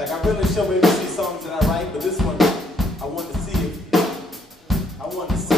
Like I really show maybe see songs that I write, but this one I want to see if I want to see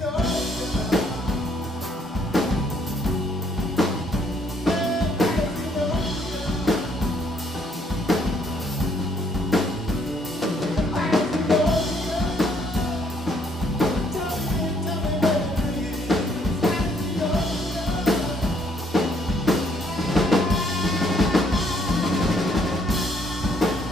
holding